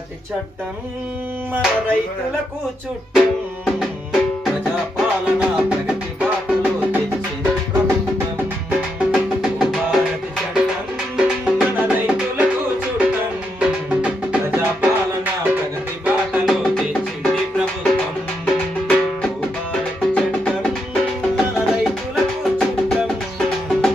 ప్రగతి చట్టం మన రైతులకు చుట్టం ప్రజాపాలన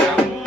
Thank you.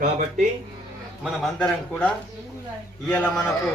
కాబట్టి మనమందరం కూడా ఇలా మనకు